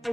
പാഠം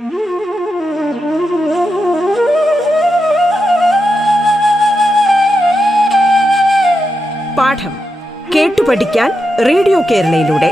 കേട്ടു പഠിക്കാൻ റേഡിയോ കേരളയിലൂടെ.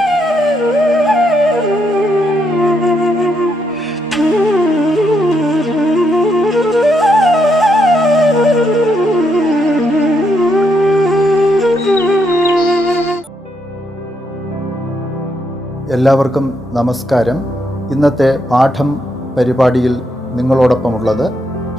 എല്ലാവർക്കും നമസ്കാരം. ഇന്നത്തെ പാഠം പരിപാടിയിൽ നിങ്ങളോടൊപ്പമുള്ളത്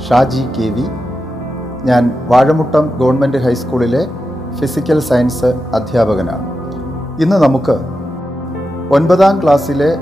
ഷാജി കെ വി. ഞാൻ വാഴമുട്ടം ഗവൺമെന്റ് ഹൈസ്കൂളിലെ ഫിസിക്കൽ സയൻസ് അധ്യാപകനാണ്. ഇന്ന് നമുക്ക് ഒൻപതാം ക്ലാസ്സിലെ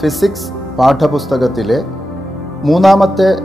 ഫിസിക്സ് പാഠപുസ്തകത്തിലെ മൂന്നാമത്തെ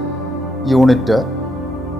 യൂണിറ്റ്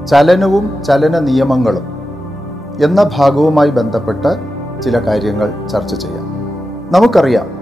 ചലനവും ചലന നിയമങ്ങളും എന്ന ഭാഗവുമായി ബന്ധപ്പെട്ട് ചില കാര്യങ്ങൾ ചർച്ച ചെയ്യാം. നമുക്കറിയാം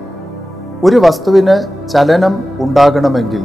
ഒരു വസ്തുവിന് ചലനം ഉണ്ടാകണമെങ്കിൽ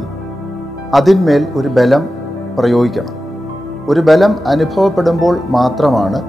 അതിന്മേൽ ഒരു ബലം പ്രയോഗിക്കണം. ഒരു ബലം അനുഭവപ്പെടുമ്പോൾ മാത്രമാണ്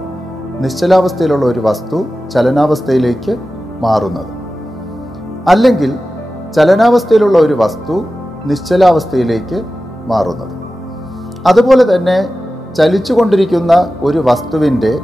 നിശ്ചലാവസ്ഥയിലുള്ള ഒരു വസ്തു ചലനാവസ്ഥയിലേക്ക് മാറുന്നത്. അല്ലെങ്കിൽ ചലനാവസ്ഥയിലുള്ള ഒരു വസ്തു നിശ്ചലാവസ്ഥയിലേക്ക് മാറുന്നത്. അതുപോലെ തന്നെ ചലിച്ചുകൊണ്ടിരിക്കുന്ന ഒരു വസ്തുവിന്റെ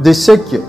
ദിശയ്ക്ക്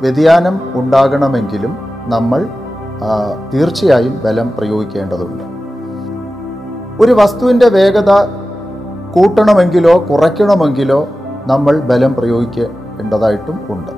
വ്യതിയാനം ഉണ്ടാകണമെങ്കിലും നമ്മൾ തീർച്ചയായും ബലം പ്രയോഗിക്കേണ്ടതുണ്ട്. ഒരു വസ്തുവിന്റെ വേഗത കൂട്ടണമെങ്കിലോ കുറയ്ക്കണമെങ്കിലോ നമ്മൾ ബലം പ്രയോഗിക്കേണ്ടതായിട്ടും ഉണ്ട്.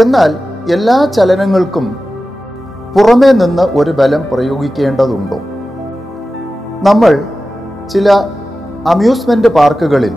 എന്നാൽ എല്ലാ ചലനങ്ങൾക്കും പുറമേ നിന്ന് ഒരു ബലം പ്രയോഗിക്കേണ്ടതുണ്ടോ? നമ്മൾ ചില അമ്യൂസ്മെന്റ് പാർക്കുകളിൽ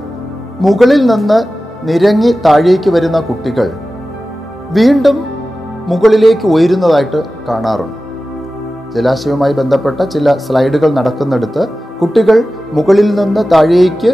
മുകളിൽ നിന്ന് നിരങ്ങി താഴേക്ക് വരുന്ന കുട്ടികൾ വീണ്ടും മുകളിലേക്ക് ഉയരുന്നതായിട്ട് കാണാറുണ്ട്. ജലാശയവുമായി ബന്ധപ്പെട്ട ചില സ്ലൈഡുകൾ നടക്കുന്നിടത്ത് കുട്ടികൾ മുകളിൽ നിന്ന് താഴേക്ക്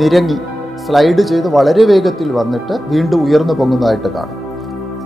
നിരങ്ങി സ്ലൈഡ് ചെയ്ത് വളരെ വേഗത്തിൽ വന്നിട്ട് വീണ്ടും ഉയർന്നു പൊങ്ങുന്നതായിട്ട് കാണും.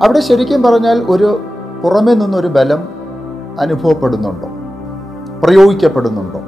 അവിടെ ശരിക്കും പറഞ്ഞാൽ ഒരു പുറമേ നിന്നൊരു ബലം അനുഭവപ്പെടുന്നുണ്ടോ? പ്രയോഗിക്കപ്പെടുന്നുണ്ടോ?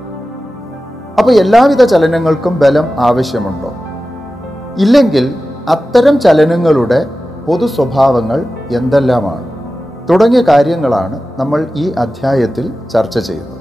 അപ്പോൾ എല്ലാവിധ ചലനങ്ങൾക്കും ബലം ആവശ്യമുണ്ടോ? ഇല്ലെങ്കിൽ അത്തരം ചലനങ്ങളുടെ പൊതു സ്വഭാവങ്ങൾ എന്തെല്ലാമാണ്? തുടങ്ങിയ കാര്യങ്ങളാണ് നമ്മൾ ഈ അധ്യായത്തിൽ ചർച്ച ചെയ്യുന്നത്.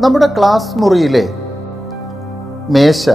നമ്മുടെ ക്ലാസ് മുറിയിലെ മേശ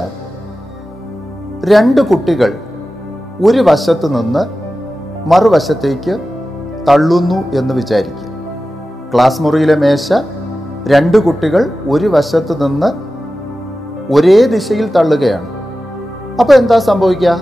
രണ്ട് കുട്ടികൾ ഒരു വശത്ത് നിന്ന് മറുവശത്തേക്ക് തള്ളുന്നു എന്ന് വിചാരിക്കുക. ക്ലാസ് മുറിയിലെ മേശ രണ്ട് കുട്ടികൾ ഒരു വശത്ത് നിന്ന് ഒരേ ദിശയിൽ തള്ളുകയാണ്. അപ്പോൾ എന്താ സംഭവിക്കുക?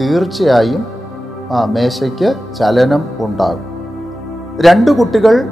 തീർച്ചയായും ആ മേശയ്ക്ക് ചലനം ഉണ്ടാകും. രണ്ട് കുട്ടികൾ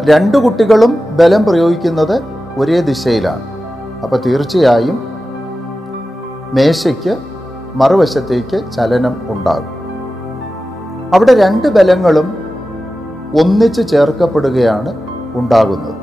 രണ്ട് കുട്ടികളും ബലം പ്രയോഗിക്കുന്നത് ഒരേ ദിശയിലാണ്. അപ്പോൾ തീർച്ചയായും മേശയ്ക്ക് മറുവശത്തേക്ക് ചലനം ഉണ്ടാകും. അവിടെ രണ്ട് ബലങ്ങളും ഒന്നിച്ച് ചേർക്കപ്പെടുകയാണ് ഉണ്ടാകുന്നത്.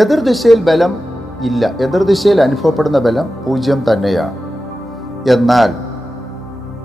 എതിർദിശയിൽ ബലം ഇല്ല. എതിർദിശയിൽ അനുഭവപ്പെടുന്ന ബലം പൂജ്യം തന്നെയാണ്. എന്നാൽ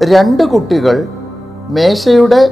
രണ്ട് കുട്ടികൾ മേശയുടെ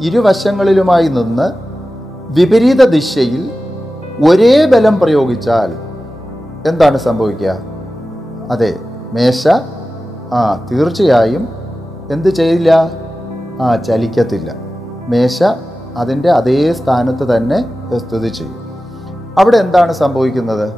ഇരുവശങ്ങളിലുമായി നിന്ന് വിപരീത ദിശയിൽ ഒരേ ബലം പ്രയോഗിച്ചാൽ എന്താണ് സംഭവിക്കുക? അതെ മേശ ആ തീർച്ചയായും എന്ത് ചെയ്യില്ല? ആ ചലിക്കത്തില്ല. മേശ അതിന്റെ അതേ സ്ഥാനത്ത് തന്നെ സ്ഥിതി ചെയ്യും. അവിടെ എന്താണ് സംഭവിക്കുന്നത്?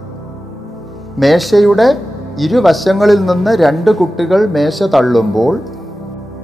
മേശയുടെ ഇരുവശങ്ങളിൽ നിന്ന് രണ്ട് കുട്ടികൾ മേശ തള്ളുമ്പോൾ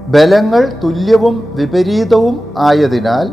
ബലങ്ങൾ തുല്യവും വിപരീതവും ആയതിനാൽ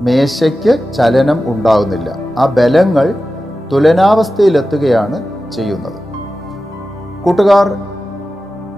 മേശയ്ക്ക് ചലനം ഉണ്ടാകുന്നില്ല ആ ബലങ്ങൾ തുലനാവസ്ഥയിലെത്തുകയാണ് ചെയ്യുന്നത്. കൂട്ടുകാർ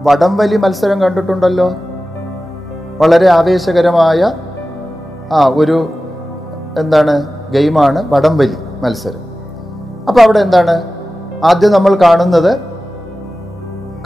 വടംവലി മത്സരം കണ്ടിട്ടുണ്ടല്ലോ? വളരെ ആവേശകരമായ ആ ഒരു എന്താണ് ഗെയിമാണ് വടംവലി മത്സരം. അപ്പോൾ അവിടെ എന്താണ്? ആദ്യം നമ്മൾ കാണുന്നത്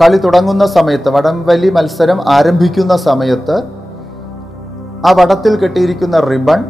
കളി തുടങ്ങുന്ന സമയത്ത് വടംവലി മത്സരം ആരംഭിക്കുന്ന സമയത്ത് ആ വടത്തിൽ കെട്ടിയിരിക്കുന്ന റിബൺ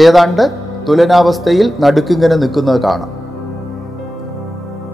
ഏതാണ്ട് തുലനാവസ്ഥയിൽ നടുക്കിങ്ങനെ നിൽക്കുന്നത് കാണാം.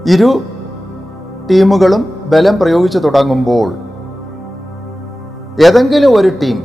ഇരു ടീമുകളും ബലം പ്രയോഗിച്ചു തുടങ്ങുമ്പോൾ ഏതെങ്കിലും ഒരു ടീം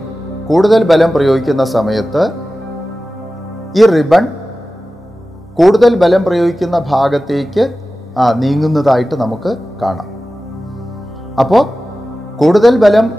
കൂടുതൽ ബലം പ്രയോഗിക്കുന്ന സമയത്ത് ഈ റിബൺ കൂടുതൽ ബലം പ്രയോഗിക്കുന്ന ഭാഗത്തേക്ക് ആ നീങ്ങുന്നതായിട്ട് നമുക്ക് കാണാം. അപ്പോൾ കൂടുതൽ ബലം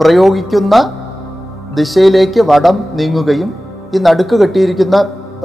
പ്രയോഗിക്കുന്ന ദിശയിലേക്ക് വടം നീങ്ങുകയും ഈ നടുക്ക് കെട്ടിയിരിക്കുന്ന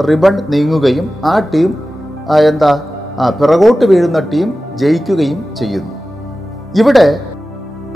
റിബൺ നീങ്ങുകയും ആ ടീം എന്താ പിറകോട്ട് വീഴുന്ന ടീം ജയിക്കുകയും ചെയ്യുന്നു. ഇവിടെ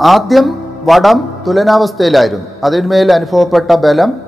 ആദ്യം വടം തുലനാവസ്ഥയിലായിരുന്നു. അതിന്മേൽ അനുഭവപ്പെട്ട ബലം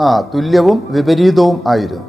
ആ തുല്യവും വിപരീതവും ആയിരുന്നു.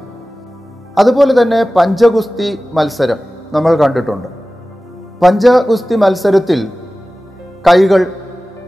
അതുപോലെ തന്നെ പഞ്ചഗുസ്തി മത്സരം. നമ്മൾ കണ്ടിട്ടുണ്ട്. പഞ്ചഗുസ്തി മത്സരത്തിൽ കൈകൾ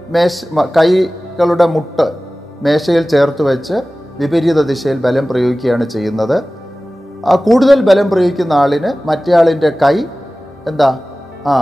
മേശ കൈകളുടെ മുട്ട് മേശയിൽ ചേർത്ത് വെച്ച് വിപരീത ദിശയിൽ ബലം പ്രയോഗിക്കുകയാണ് ചെയ്യുന്നത്. ആ കൂടുതൽ ബലം പ്രയോഗിക്കുന്ന ആളിന് മറ്റേ കൈ എന്താ? ആ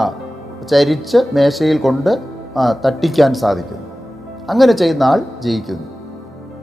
ചരിച്ച് മേശയിൽ കൊണ്ട് തട്ടിക്കാൻ സാധിക്കുന്നു. അങ്ങനെ ചെയ്യുന്ന ആൾ ജയിക്കുന്നു.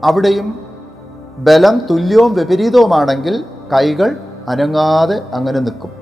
അവിടെയും ബലം തുല്യവും വിപരീതവുമാണെങ്കിൽ കൈകൾ അനങ്ങാതെ അങ്ങനെ നിൽക്കും.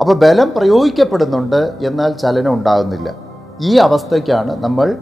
അപ്പോൾ ബലം പ്രയോഗിക്കപ്പെടുന്നുണ്ട് എന്നാൽ ചലനം ഉണ്ടാകുന്നില്ല. ഈ അവസ്ഥയ്ക്കാണ് നമ്മൾ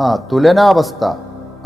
ആ തുലനാവസ്ഥ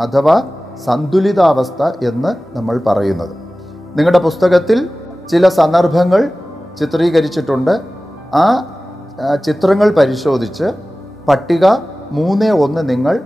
അഥവാ സന്തുലിതാവസ്ഥ എന്ന് നമ്മൾ പറയുന്നത്. നിങ്ങളുടെ പുസ്തകത്തിൽ ചില സന്ദർഭങ്ങൾ ചിത്രീകരിച്ചിട്ടുണ്ട്. ആ ചിത്രങ്ങൾ പരിശോധിച്ച് പട്ടിക മൂന്ന് ഒന്ന് നിങ്ങൾ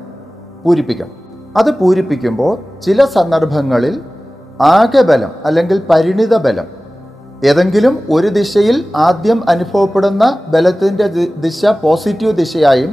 പൂരിപ്പിക്കണം. അത് പൂരിപ്പിക്കുമ്പോൾ ചില സന്ദർഭങ്ങളിൽ ആകെ ബലം അല്ലെങ്കിൽ പരിണിത ബലം ഏതെങ്കിലും ഒരു ദിശയിൽ ആദ്യം അനുഭവപ്പെടുന്ന ബലത്തിന്റെ ദിശ പോസിറ്റീവ് ദിശയായും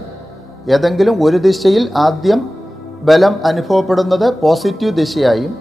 ഏതെങ്കിലും ഒരു ദിശയിൽ ആദ്യം ബലം അനുഭവപ്പെടുന്നത് പോസിറ്റീവ് ദിശയായും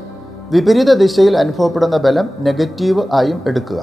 വിപരീത ദിശയിൽ അനുഭവപ്പെടുന്ന ബലം നെഗറ്റീവ് ആയും എടുക്കുക.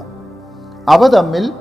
അവ തമ്മിൽ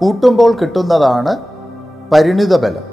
കൂട്ടുമ്പോൾ കിട്ടുന്നതാണ് പരിണിത ബലം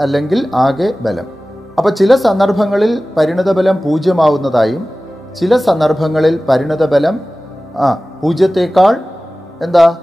അല്ലെങ്കിൽ ആകെ ബലം. അപ്പോൾ ചില സന്ദർഭങ്ങളിൽ പരിണിത ബലം പൂജ്യമാവുന്നതായും ചില സന്ദർഭങ്ങളിൽ പരിണിത ബലം പൂജ്യത്തേക്കാൾ എന്താ?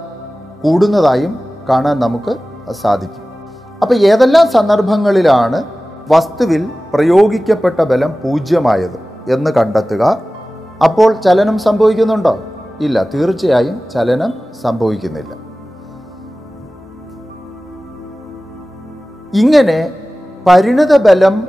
കൂടുന്നതായും കാണാൻ നമുക്ക് സാധിക്കും. അപ്പോൾ ഏതെല്ലാം സന്ദർഭങ്ങളിലാണ് വസ്തുവിൽ പ്രയോഗിക്കപ്പെട്ട ബലം പൂജ്യമായത് എന്ന് കണ്ടെത്തുക. അപ്പോൾ ചലനം സംഭവിക്കുന്നുണ്ടോ? ഇല്ല തീർച്ചയായും ചലനം സംഭവിക്കുന്നില്ല. ഇങ്ങനെ പരിണിത ബലം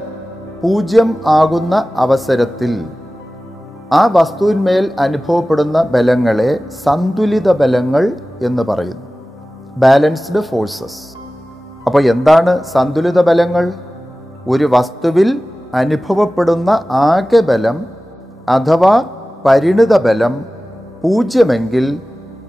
പൂജ്യം ആകുന്ന അവസരത്തിൽ ആ വസ്തുവിന്മേൽ അനുഭവപ്പെടുന്ന ബലങ്ങളെ സന്തുലിത ബലങ്ങൾ എന്ന് പറയുന്നു. ബാലൻസ്ഡ് ഫോഴ്സസ് അപ്പോൾ എന്താണ് സന്തുലിത ബലങ്ങൾ? ഒരു വസ്തുവിൽ അനുഭവപ്പെടുന്ന ആകെ ബലം അഥവാ പരിണിത ബലം പൂജ്യമെങ്കിൽ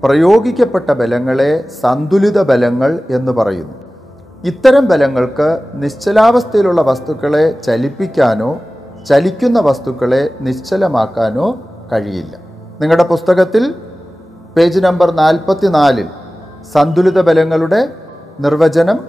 പ്രയോഗിക്കപ്പെട്ട ബലങ്ങളെ സന്തുലിത ബലങ്ങൾ എന്ന് പറയുന്നു. ഇത്തരം ബലങ്ങൾക്ക് നിശ്ചലാവസ്ഥയിലുള്ള വസ്തുക്കളെ ചലിപ്പിക്കാനോ ചലിക്കുന്ന വസ്തുക്കളെ നിശ്ചലമാക്കാനോ കഴിയില്ല. നിങ്ങളുടെ പുസ്തകത്തിൽ പേജ് നമ്പർ നാൽപ്പത്തിനാലിൽ സന്തുലിത ബലങ്ങളുടെ നിർവചനം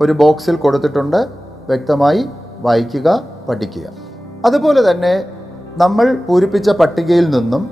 ഒരു ബോക്സിൽ കൊടുത്തിട്ടുണ്ട്. വ്യക്തമായി വായിക്കുക പഠിക്കുക. അതുപോലെ തന്നെ നമ്മൾ പൂരിപ്പിച്ച പട്ടികയിൽ നിന്നും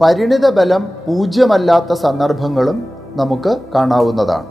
പരിണിത ബലം പൂജ്യമല്ലാത്ത സന്ദർഭങ്ങളും നമുക്ക് കാണാവുന്നതാണ്.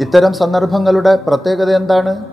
ഇത്തരം സന്ദർഭങ്ങളുടെ പ്രത്യേകത എന്താണ്?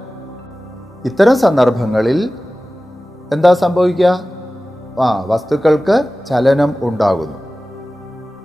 ഇത്തരം സന്ദർഭങ്ങളിൽ എന്താ സംഭവിക്കുക? ആ വസ്തുക്കൾക്ക് ചലനം ഉണ്ടാകുന്നു.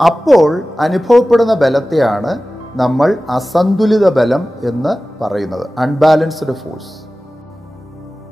അപ്പോൾ അനുഭവപ്പെടുന്ന ബലത്തെയാണ് നമ്മൾ അസന്തുലിത ബലം എന്ന് പറയുന്നത് അൺബാലൻസ്ഡ് ഫോഴ്സ്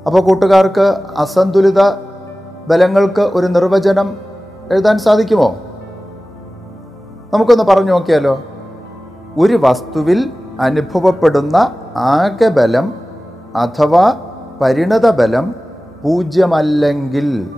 അപ്പോൾ കൂട്ടുകാർക്ക് അസന്തുലിത ബലങ്ങൾക്ക് ഒരു നിർവചനം എഴുതാൻ സാധിക്കുമോ? നമുക്കൊന്ന് പറഞ്ഞു നോക്കിയാലോ. ഒരു വസ്തുവിൽ അനുഭവപ്പെടുന്ന ആകെ ബലം അഥവാ പരിണത ബലം പൂജ്യമല്ലെങ്കിൽ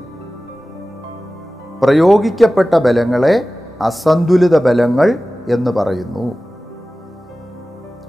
പ്രയോഗിക്കപ്പെട്ട ബലങ്ങളെ അസന്തുലിത ബലങ്ങൾ എന്ന് പറയുന്നു.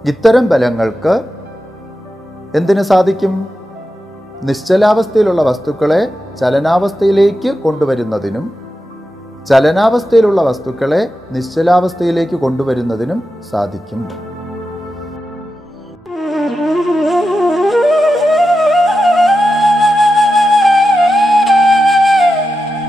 ഇത്തരം ബലങ്ങൾക്ക് എന്തിനു സാധിക്കും? നിശ്ചലാവസ്ഥയിലുള്ള വസ്തുക്കളെ ചലനാവസ്ഥയിലേക്ക് കൊണ്ടുവരുന്നതിനും ചലനാവസ്ഥയിലുള്ള വസ്തുക്കളെ നിശ്ചലാവസ്ഥയിലേക്ക് കൊണ്ടുവരുന്നതിനും സാധിക്കും.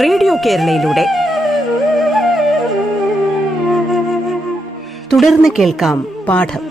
റേഡിയോ കേരളയിലൂടെ. തുടർന്ന് കേൾക്കാം പാഠം.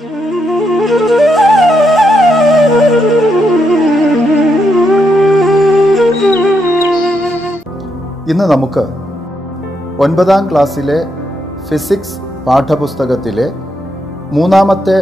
ഇന്ന് നമുക്ക് ഒൻപതാം ക്ലാസ്സിലെ ഫിസിക്സ് പാഠപുസ്തകത്തിലെ മൂന്നാമത്തെ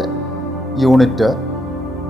യൂണിറ്റ്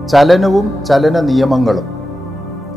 ചലനവും ചലന നിയമങ്ങളും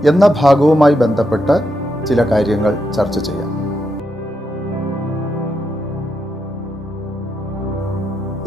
എന്ന ഭാഗവുമായി ബന്ധപ്പെട്ട് ചില കാര്യങ്ങൾ ചർച്ച ചെയ്യാം.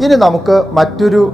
ഇനി നമുക്ക് മറ്റൊരു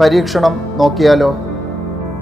പരീക്ഷണം നോക്കിയാലോ?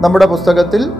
നമ്മുടെ പുസ്തകത്തിൽ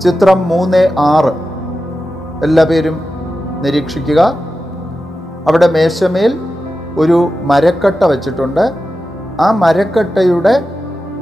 ചിത്രം മൂന്ന് ആറ്. എല്ലാ പേരും നിരീക്ഷിക്കുക. അവിടെ മേശമേൽ ഒരു മരക്കട്ട വച്ചിട്ടുണ്ട്. ആ മരക്കട്ടയുടെ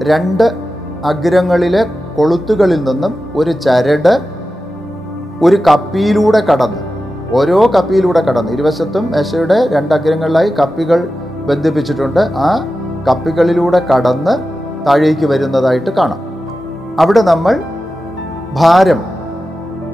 രണ്ട് അഗ്രങ്ങളിലെ കൊളുത്തുകളിൽ നിന്നും ഒരു ചരട് ഒരു കപ്പിയിലൂടെ കടന്ന് ഓരോ കപ്പിയിലൂടെ കടന്ന്. ഇരുവശത്തും മേശയുടെ രണ്ടഗ്രങ്ങളിലായി കപ്പികൾ ബന്ധിപ്പിച്ചിട്ടുണ്ട്. ആ കപ്പികളിലൂടെ കടന്ന് താഴേക്ക് വരുന്നതായിട്ട് കാണാം. അവിടെ നമ്മൾ ഭാരം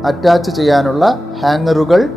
അറ്റാച്ച് ചെയ്യാനുള്ള ഹാങ്ങറുകൾ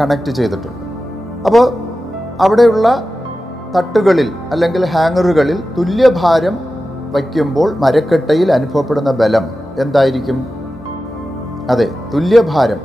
കണക്ട് ചെയ്തിട്ടുണ്ട്. അപ്പോൾ അവിടെയുള്ള തട്ടുകളിൽ അല്ലെങ്കിൽ ഹാങ്ങറുകളിൽ തുല്യഭാരം വയ്ക്കുമ്പോൾ മരക്കെട്ടയിൽ അനുഭവപ്പെടുന്ന ബലം എന്തായിരിക്കും? അതെ തുല്യഭാരം.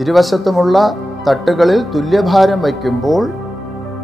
ഇരുവശത്തുമുള്ള തട്ടുകളിൽ തുല്യഭാരം വയ്ക്കുമ്പോൾ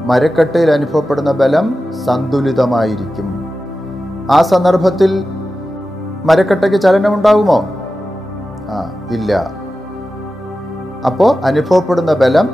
മരക്കട്ടയിൽ അനുഭവപ്പെടുന്ന ബലം സന്തുലിതമായിരിക്കും. ആ സന്ദർഭത്തിൽ മരക്കട്ടയ്ക്ക് ചലനമുണ്ടാകുമോ? ആ ഇല്ല. അപ്പോൾ അനുഭവപ്പെടുന്ന ബലം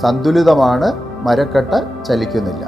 സന്തുലിതമാണ് മരക്കട്ട ചലിക്കുന്നില്ല.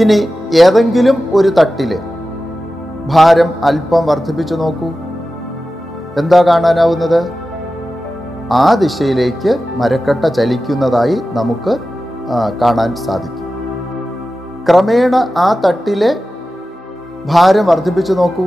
ഇനി ഏതെങ്കിലും ഒരു തട്ടിൽ ഭാരം അല്പം വർദ്ധിപ്പിച്ചു നോക്കൂ. എന്താ കാണാനാവുന്നത്? ആ ദിശയിലേക്ക് മരക്കട്ട ചലിക്കുന്നതായി നമുക്ക് കാണാൻ സാധിക്കും. ക്രമേണ ആ തട്ടിലെ ഭാരം വർദ്ധിപ്പിച്ചു നോക്കൂ.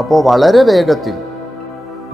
അപ്പോൾ വളരെ വേഗത്തിൽ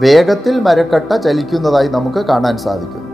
വേഗത്തിൽ മരക്കട്ട ചലിക്കുന്നതായി നമുക്ക് കാണാൻ സാധിക്കും.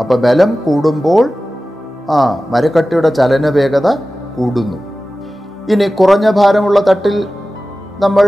അപ്പോൾ ബലം കൂടുമ്പോൾ ആ മരക്കട്ടയുടെ ചലന വേഗത കൂടുന്നു. ഇനി കുറഞ്ഞ ഭാരമുള്ള തട്ടിൽ നമ്മൾ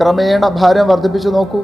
ക്രമേണ ഭാരം വർദ്ധിപ്പിച്ചു നോക്കൂ.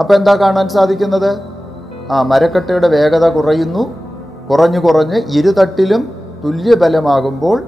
അപ്പോൾ എന്താ കാണാൻ സാധിക്കുന്നത്? ആ മരക്കട്ടയുടെ വേഗത കുറയുന്നു. കുറഞ്ഞു കുറഞ്ഞ് ഇരുതട്ടിലും തുല്യബലമാകുമ്പോൾ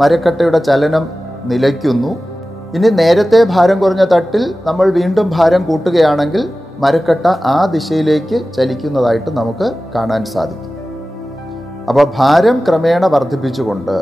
മരക്കട്ടയുടെ ചലനം നിലയ്ക്കുന്നു. ഇനി നേരത്തെ ഭാരം കുറഞ്ഞ തട്ടിൽ നമ്മൾ വീണ്ടും ഭാരം കൂട്ടുകയാണെങ്കിൽ മരക്കട്ട ആ ദിശയിലേക്ക് ചലിക്കുന്നതായിട്ട് നമുക്ക് കാണാൻ സാധിക്കും. അപ്പോൾ ഭാരം ക്രമേണ വർദ്ധിപ്പിച്ചുകൊണ്ട്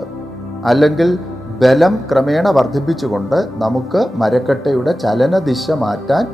അല്ലെങ്കിൽ ബലം ക്രമേണ വർദ്ധിപ്പിച്ചുകൊണ്ട് നമുക്ക് മരക്കട്ടയുടെ ചലന ദിശ മാറ്റാൻ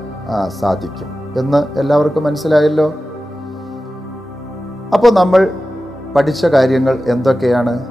സാധിക്കും. എന്ന് എല്ലാവർക്കും മനസ്സിലായല്ലോ? അപ്പോൾ നമ്മൾ പഠിച്ച കാര്യങ്ങൾ എന്തൊക്കെയാണ്?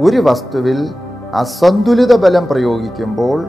ഒരു വസ്തുവിൽ അസന്തുലിത ബലം പ്രയോഗിക്കുമ്പോൾ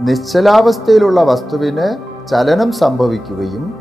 നിശ്ചലാവസ്ഥയിലുള്ള വസ്തുവിന് ചലനം സംഭവിക്കുകയും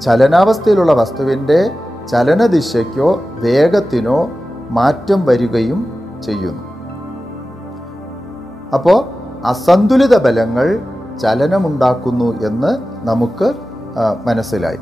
ചലനാവസ്ഥയിലുള്ള വസ്തുവിന്റെ ചലനദിശയ്ക്കോ വേഗത്തിനോ മാറ്റം വരികയും ചെയ്യുന്നു. അപ്പോൾ അസന്തുലിത ബലങ്ങൾ ചലനമുണ്ടാക്കുന്നു എന്ന് നമുക്ക് മനസ്സിലായി.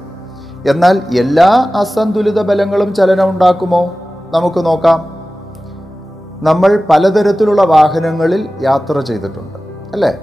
എന്നാൽ എല്ലാ അസന്തുലിത ബലങ്ങളും ചലനമുണ്ടാക്കുമോ? നമുക്ക് നോക്കാം. നമ്മൾ പലതരത്തിലുള്ള വാഹനങ്ങളിൽ യാത്ര ചെയ്തിട്ടുണ്ട് അല്ലേ?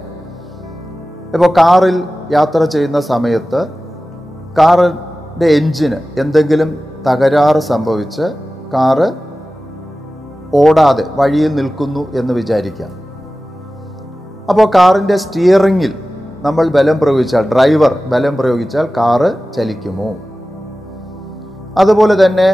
ഇപ്പോൾ കാറിൽ യാത്ര ചെയ്യുന്ന സമയത്ത് കാറിന്റെ എൻജിന് എന്തെങ്കിലും തകരാറ് സംഭവിച്ച് കാറ് ഓടാതെ വഴിയിൽ നിൽക്കുന്നു എന്ന് വിചാരിക്കാം. അപ്പോൾ കാറിന്റെ സ്റ്റിയറിങ്ങിൽ നമ്മൾ ബലം പ്രയോഗിച്ചാൽ ഡ്രൈവർ ബലം പ്രയോഗിച്ചാൽ കാറ് ചലിക്കുമോ? അതുപോലെ തന്നെ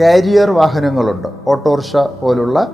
കാരിയർ വാഹനങ്ങളുണ്ട്. ഓട്ടോറിക്ഷ പോലുള്ള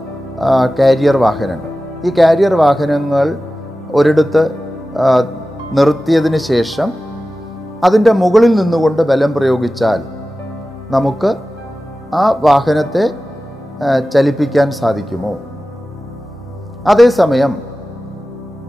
കാരിയർ വാഹനങ്ങൾ. ഈ കാരിയർ വാഹനങ്ങൾ ഒരിടത്ത് നിർത്തിയതിന് ശേഷം അതിന്റെ മുകളിൽ നിന്നുകൊണ്ട് ബലം പ്രയോഗിച്ചാൽ നമുക്ക് ആ വാഹനത്തെ ചലിപ്പിക്കാൻ സാധിക്കുമോ? അതേസമയം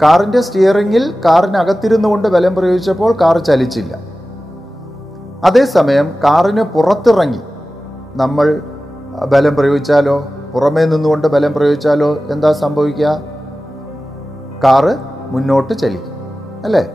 കാറിന്റെ സ്റ്റിയറിങ്ങിൽ കാറിനകത്തിരുന്നു കൊണ്ട് ബലം പ്രയോഗിച്ചപ്പോൾ കാർ ചലിച്ചില്ല. അതേസമയം കാറിന് പുറത്തിറങ്ങി. നമ്മൾ ബലം പ്രയോഗിച്ചാലോ? പുറമേ നിന്നുകൊണ്ട് ബലം പ്രയോഗിച്ചാലോ? എന്താ സംഭവിക്കുക? കാറ് മുന്നോട്ട് ചലിക്കും അല്ലേ?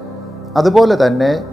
അതുപോലെ തന്നെ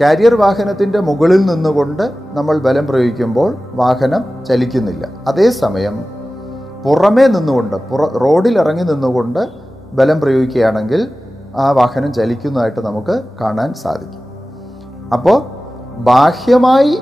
കാരിയർ വാഹനത്തിന്റെ മുകളിൽ നിന്നുകൊണ്ട് നമ്മൾ ബലം പ്രയോഗിക്കുമ്പോൾ വാഹനം ചലിക്കുന്നില്ല. അതേസമയം പുറമേ നിന്നുകൊണ്ട് പുറ റോഡിൽ ഇറങ്ങി നിന്നുകൊണ്ട് ബലം പ്രയോഗിക്കുകയാണെങ്കിൽ ആ വാഹനം ചലിക്കുന്നതായിട്ട് നമുക്ക് കാണാൻ സാധിക്കും. അപ്പോൾ ബാഹ്യമായി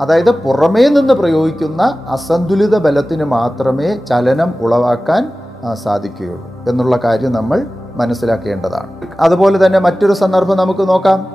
അതായത് പുറമേ നിന്ന് പ്രയോഗിക്കുന്ന അസന്തുലിത ബലത്തിന് മാത്രമേ ചലനം ഉളവാക്കാൻ സാധിക്കുകയുള്ളൂ എന്നുള്ള കാര്യം നമ്മൾ മനസ്സിലാക്കേണ്ടതാണ്. അതുപോലെ തന്നെ മറ്റൊരു സന്ദർഭം നമുക്ക് നോക്കാം.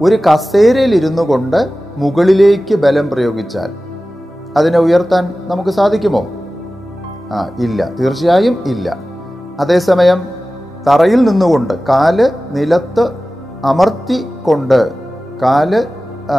ഒരു കസേരയിൽ ഇരുന്നു കൊണ്ട് മുകളിലേക്ക് ബലം പ്രയോഗിച്ചാൽ അതിനെ ഉയർത്താൻ നമുക്ക് സാധിക്കുമോ? ആ ഇല്ല. തീർച്ചയായും ഇല്ല. അതേസമയം തറയിൽ നിന്നുകൊണ്ട് കാൽ നിലത്ത് അമർത്തിക്കൊണ്ട് കാൽ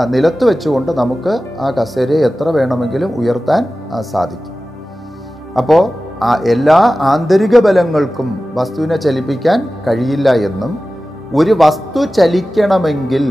നിലത്ത് വെച്ചുകൊണ്ട് നമുക്ക് ആ കസേരയെ എത്ര വേണമെങ്കിലും ഉയർത്താൻ സാധിക്കും. അപ്പോൾ ആ എല്ലാ ആന്തരിക ബലങ്ങൾക്കും വസ്തുവിനെ ചലിപ്പിക്കാൻ കഴിയില്ല എന്നും ഒരു വസ്തു ചലിക്കണമെങ്കിൽ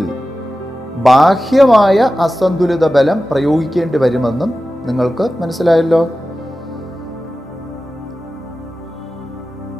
ബാഹ്യമായ അസന്തുലിത ബലം പ്രയോഗിക്കേണ്ടി വരുമെന്നും നിങ്ങൾക്ക് മനസ്സിലായല്ലോ?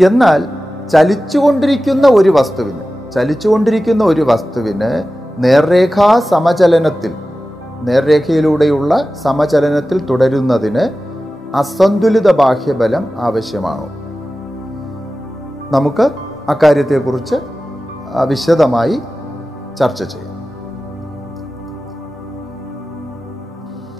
എന്നാൽ ചലിച്ചുകൊണ്ടിരിക്കുന്ന ഒരു വസ്തുവിന് ചലിച്ചുകൊണ്ടിരിക്കുന്ന ഒരു വസ്തുവിന് നേർരേഖാ സമചലനത്തിൽ നേർരേഖയിലൂടെയുള്ള സമചലനത്തിൽ തുടരുന്നതിന് അസന്തുലിത ബാഹ്യബലം ആവശ്യമാണ്? നമുക്ക് അക്കാര്യത്തെക്കുറിച്ച് വിശദമായി ചർച്ച ചെയ്യാം.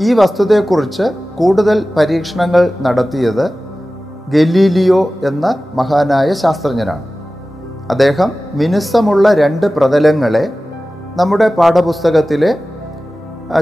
ഈ വസ്തുതയെക്കുറിച്ച് കൂടുതൽ പരീക്ഷണങ്ങൾ നടത്തിയത് ഗലീലിയോ എന്ന മഹാനായ ശാസ്ത്രജ്ഞനാണ്. അദ്ദേഹം മിനുസമുള്ള രണ്ട് പ്രതലങ്ങളെ നമ്മുടെ പാഠപുസ്തകത്തിലെ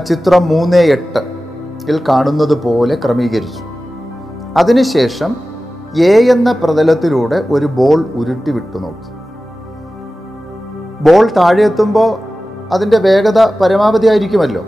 ചിത്രം മൂന്ന് എട്ട് ൽ കാണുന്നത് പോലെ ക്രമീകരിച്ചു. അതിനുശേഷം എ എന്ന പ്രതലത്തിലൂടെ ഒരു ബോൾ ഉരുട്ടി വിട്ടു നോക്കി. ബോൾ താഴെ എത്തുമ്പോൾ അതിന്റെ വേഗത പരമാവധി ആയിരിക്കുമല്ലോ.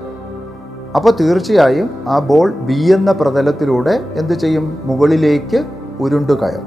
അപ്പോൾ തീർച്ചയായും ആ ബോൾ ബി എന്ന പ്രതലത്തിലൂടെ എന്ത് ചെയ്യും? മുകളിലേക്ക് ഉരുണ്ടു കയർ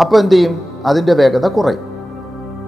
അപ്പോൾ എന്തു ചെയ്യും? അതിന്റെ വേഗത കുറയും.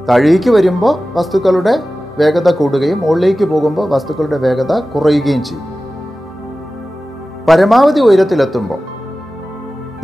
താഴേക്ക് വരുമ്പോൾ വസ്തുക്കളുടെ വേഗത കൂടുകയും മുകളിലേക്ക് പോകുമ്പോൾ വസ്തുക്കളുടെ വേഗത കുറയുകയും ചെയ്യും. പരമാവധി ഉയരത്തിലെത്തുമ്പോൾ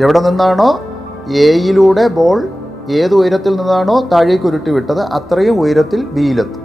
എവിടെ നിന്നാണോ? എയിലൂടെ ബോൾ ഏത് ഉയരത്തിൽ നിന്നാണോ താഴേക്ക് ഉരുട്ടി വിട്ടത് അത്രയും ഉയരത്തിൽ ബിയിലെത്തും.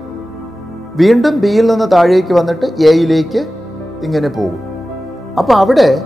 വീണ്ടും ബിയിൽ നിന്ന് താഴേക്ക് വന്നിട്ട് എയിലേക്ക് ഇങ്ങനെ പോകും. അപ്പോൾ അവിടെ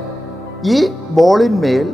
ഈ ബോളിന്മേൽ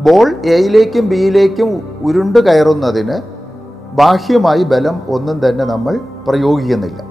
ബോൾ എയിലേക്കും ബിയിലേക്കും ഉരുണ്ടു കയറുന്നതിന് ബാഹ്യമായി ബലം ഒന്നും തന്നെ നമ്മൾ പ്രയോഗിക്കുന്നില്ല.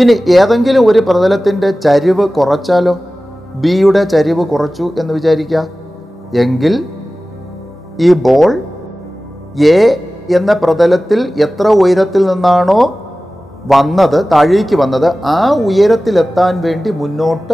ഇനി ഏതെങ്കിലും ഒരു പ്രതലത്തിന്റെ ചരിവ് കുറച്ചാലോ? ബിയുടെ ചരിവ് കുറച്ചു എന്ന് വിചാരിക്കുക. എങ്കിൽ ഈ ബോൾ എ എന്ന പ്രതലത്തിൽ എത്ര ഉയരത്തിൽ നിന്നാണോ വന്നത് താഴേക്ക് വന്നത് ആ ഉയരത്തിലെത്താൻ വേണ്ടി മുന്നോട്ട്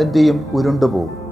എന്ത് ചെയ്യും? ഉരുണ്ടു പോകും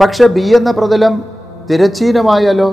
പക്ഷെ ബി എന്ന പ്രതലം തിരച്ചീനമായാലോ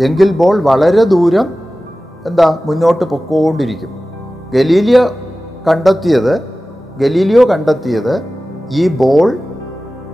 എങ്കിൽ ബോൾ വളരെ ദൂരം എന്താ മുന്നോട്ട് പൊക്കോണ്ടിരിക്കും. ഗലീലിയ കണ്ടെത്തിയത് ഗലീലിയോ കണ്ടെത്തിയത് ഈ ബോൾ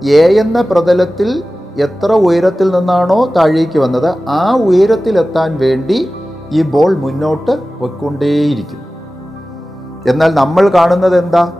എ എന്ന പ്രതലത്തിൽ എത്ര ഉയരത്തിൽ നിന്നാണോ താഴേക്ക് വന്നത് ആ ഉയരത്തിലെത്താൻ വേണ്ടി ഈ ബോൾ മുന്നോട്ട് പൊയ്ക്കൊണ്ടേയിരിക്കും. എന്നാൽ നമ്മൾ കാണുന്നത് എന്താ?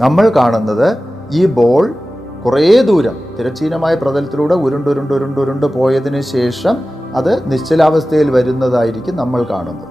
നമ്മൾ കാണുന്നത് ഈ ബോൾ കുറേ ദൂരം തിരച്ചീനമായ പ്രതലത്തിലൂടെ ഉരുണ്ട് ഉരുണ്ട് ഉരുണ്ട് ഉരുണ്ട് പോയതിന് ശേഷം അത് നിശ്ചലാവസ്ഥയിൽ വരുന്നതായിരിക്കും നമ്മൾ കാണുന്നത്.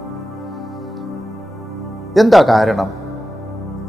എന്താ കാരണം?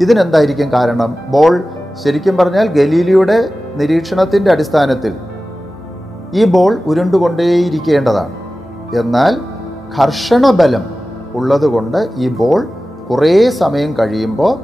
ഇതിനെന്തായിരിക്കും കാരണം? ബോൾ ശരിക്കും പറഞ്ഞാൽ ഗലീലിയുടെ നിരീക്ഷണത്തിന്റെ അടിസ്ഥാനത്തിൽ ഈ ബോൾ ഉരുണ്ടുകൊണ്ടേയിരിക്കേണ്ടതാണ്. എന്നാൽ ഘർഷണബലം ഉള്ളതുകൊണ്ട് ഈ ബോൾ കുറേ സമയം കഴിയുമ്പോൾ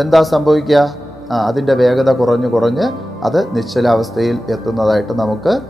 എന്താ സംഭവിക്കുക? അതിന്റെ വേഗത കുറഞ്ഞ് കുറഞ്ഞ് അത് നിശ്ചലാവസ്ഥയിൽ എത്തുന്നതായിട്ട് നമുക്ക്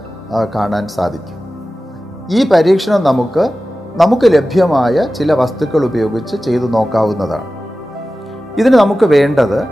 കാണാൻ സാധിക്കും. ഈ പരീക്ഷണം നമുക്ക് നമുക്ക് ലഭ്യമായ ചില വസ്തുക്കൾ ഉപയോഗിച്ച് ചെയ്തു നോക്കാവുന്നതാണ്. ഇതിന് നമുക്ക് വേണ്ടത്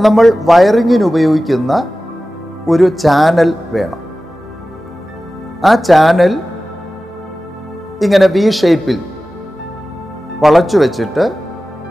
നമ്മൾ വയറിങ്ങിന് ഉപയോഗിക്കുന്ന ഒരു ചാനൽ വേണം. ആ ചാനൽ ഇങ്ങനെ വി ഷേപ്പിൽ വളച്ചു വെച്ചിട്ട്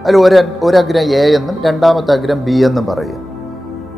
അതിൽ ഒരു ഒരു അഗ്രഹം എ എന്നും രണ്ടാമത്തെ അഗ്രം ബി എന്നും പറയും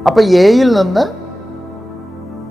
അപ്പോൾ എയിൽ നിന്ന്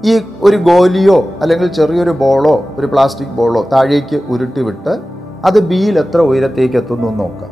ഈ ഒരു ഗോലിയോ അല്ലെങ്കിൽ ചെറിയൊരു ബോളോ ഒരു പ്ലാസ്റ്റിക് ബോളോ താഴേക്ക് ഉരുട്ടി വിട്ട് അത് ബിയിൽ എത്ര ഉയരത്തേക്ക് എത്തുന്നു എന്ന് നോക്കാം.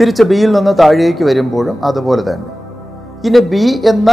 തിരിച്ച് ബിയിൽ നിന്ന് താഴേക്ക് വരുമ്പോഴും അതുപോലെ തന്നെ. ഇനി ബി എന്ന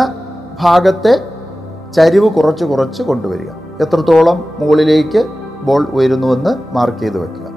ഭാഗത്തെ ചരിവ് കുറച്ച് കുറച്ച് കൊണ്ടുവരിക. എത്രത്തോളം മുകളിലേക്ക് ബോൾ ഉയരുന്നുവെന്ന് മാർക്ക് ചെയ്ത് വെക്കുക.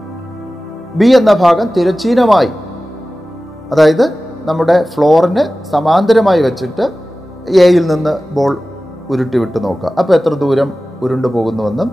ബി എന്ന ഭാഗം തിരച്ചീനമായി അതായത് നമ്മുടെ ഫ്ലോറിന് സമാന്തരമായി വെച്ചിട്ട് എയിൽ നിന്ന് ബോൾ ഉരുട്ടി വിട്ട് നോക്കുക. അപ്പോൾ എത്ര ദൂരം ഉരുണ്ടു പോകുന്നുവെന്നും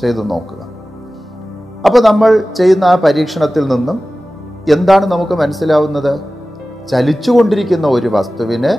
ചെയ്തു നോക്കുക. അപ്പോൾ നമ്മൾ ചെയ്യുന്ന ആ പരീക്ഷണത്തിൽ നിന്നും എന്താണ് നമുക്ക് മനസ്സിലാവുന്നത്? ചലിച്ചുകൊണ്ടിരിക്കുന്ന ഒരു വസ്തുവിനെ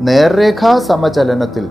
നേർരേഖാ സമചലനത്തിൽ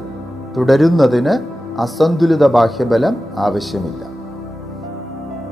തുടരുന്നതിന് അസന്തുലിത ബാഹ്യബലം ആവശ്യമില്ല.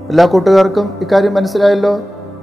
എല്ലാ കൂട്ടുകാർക്കും ഇക്കാര്യം മനസ്സിലായല്ലോ?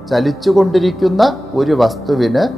ചലിച്ചുകൊണ്ടിരിക്കുന്ന ഒരു വസ്തുവിന്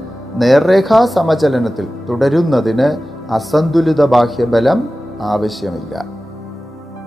നേർരേഖാ സമചലനത്തിൽ തുടരുന്നതിന് അസന്തുലിത ബാഹ്യബലം ആവശ്യമില്ല.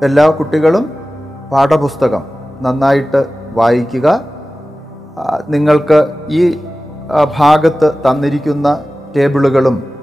എല്ലാ കുട്ടികളും പാഠപുസ്തകം നന്നായിട്ട് വായിക്കുക. നിങ്ങൾക്ക് ഈ ഭാഗത്ത് തന്നിരിക്കുന്ന ടേബിളുകളും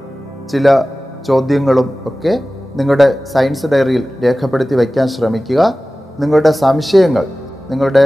ചില ചോദ്യങ്ങളും ഒക്കെ നിങ്ങളുടെ സയൻസ് ഡയറിയിൽ രേഖപ്പെടുത്തി വയ്ക്കാൻ ശ്രമിക്കുക. നിങ്ങളുടെ സംശയങ്ങൾ നിങ്ങളുടെ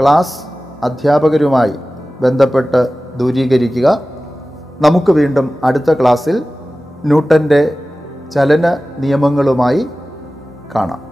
ക്ലാസ് അധ്യാപകരുമായി ബന്ധപ്പെട്ട് ദൂരീകരിക്കുക. നമുക്ക് വീണ്ടും അടുത്ത ക്ലാസ്സിൽ ന്യൂട്ടന്റെ ചലന നിയമങ്ങളുമായി കാണാം.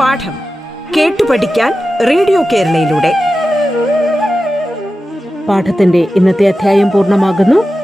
പാഠം കേട്ടു പഠിക്കാൻ റേഡിയോ കേരളയിലൂടെ. പാഠത്തിന്റെ ഇന്നത്തെ അധ്യായം പൂർണമാകുന്നു.